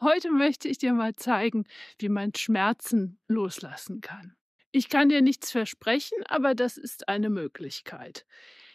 Heute möchte ich dir mal zeigen, wie man Schmerzen loslassen kann. Ich kann dir nichts versprechen, aber das ist eine Möglichkeit.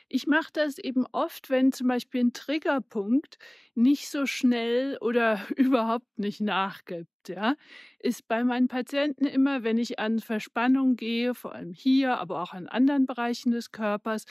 Ich mache das eben oft, wenn zum Beispiel ein Triggerpunkt nicht so schnell oder überhaupt nicht nachgibt. Ja, ist bei meinen Patienten immer, wenn ich an Verspannung gehe, vor allem hier, aber auch an anderen Bereichen des Körpers,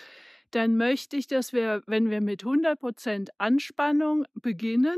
dann möchte ich, dass wir, wenn wir mit 100% Anspannung beginnen,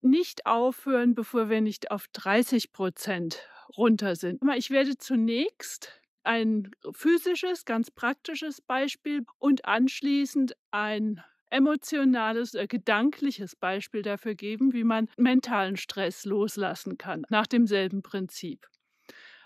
nicht aufhören, bevor wir nicht auf 30 Prozent runter sind. Ich werde zunächst ein physisches, ganz praktisches Beispiel und anschließend ein emotionales, äh, gedankliches Beispiel dafür geben, wie man mentalen Stress loslassen kann, nach demselben Prinzip.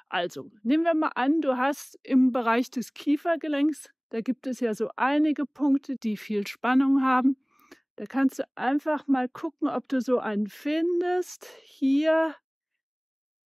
Also, nehmen wir mal an, du hast im Bereich des Kiefergelenks, da gibt es ja so einige Punkte, die viel Spannung haben. Da kannst du einfach mal gucken, ob du so einen findest. Hier,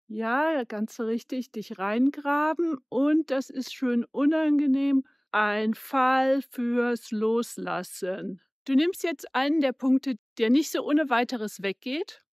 ja, ganz richtig, dich reingraben. Und das ist schön unangenehm. Ein Fall fürs Loslassen. Du nimmst jetzt einen der Punkte, der nicht so ohne weiteres weggeht.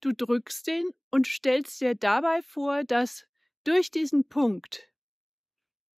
Du drückst den und stellst dir dabei vor, dass durch diesen Punkt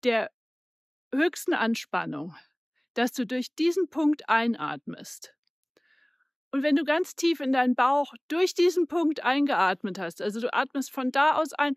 der höchsten Anspannung, dass du durch diesen Punkt einatmest. Und wenn du ganz tief in deinen Bauch durch diesen Punkt eingeatmet hast, also du atmest von da aus ein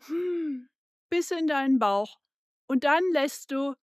bis in deinen Bauch und dann lässt du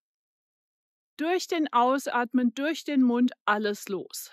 durch den Ausatmen, durch den Mund alles los.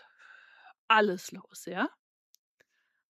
Alles los, ja?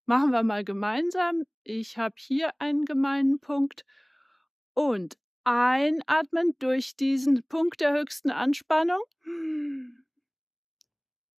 Machen wir mal gemeinsam. Ich habe hier einen gemeinen Punkt und einatmen durch diesen Punkt der höchsten Anspannung.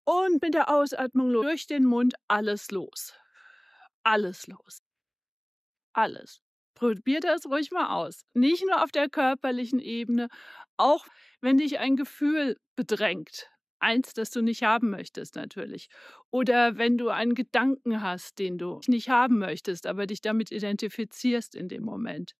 Und mit der Ausatmung durch den Mund alles los. Alles los. Alles. Probier das ruhig mal aus. Nicht nur auf der körperlichen Ebene, auch wenn dich ein Gefühl bedrängt. Eins, das du nicht haben möchtest, natürlich. Oder wenn du einen Gedanken hast, den du nicht haben möchtest, aber dich damit identifizierst in dem Moment.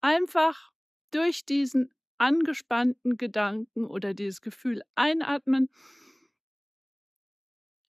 Einfach durch diesen angespannten Gedanken oder dieses Gefühl einatmen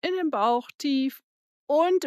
in den Bauch tief und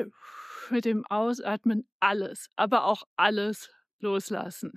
mit dem Ausatmen alles, aber auch alles loslassen.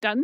Dann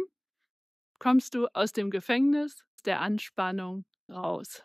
kommst du aus dem Gefängnis der Anspannung raus.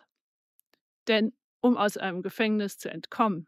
Denn um aus einem Gefängnis zu entkommen,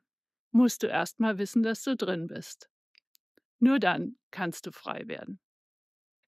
musst du erst mal wissen, dass du drin bist. Nur dann kannst du frei werden.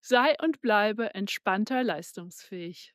Sei und bleibe entspannter leistungsfähig.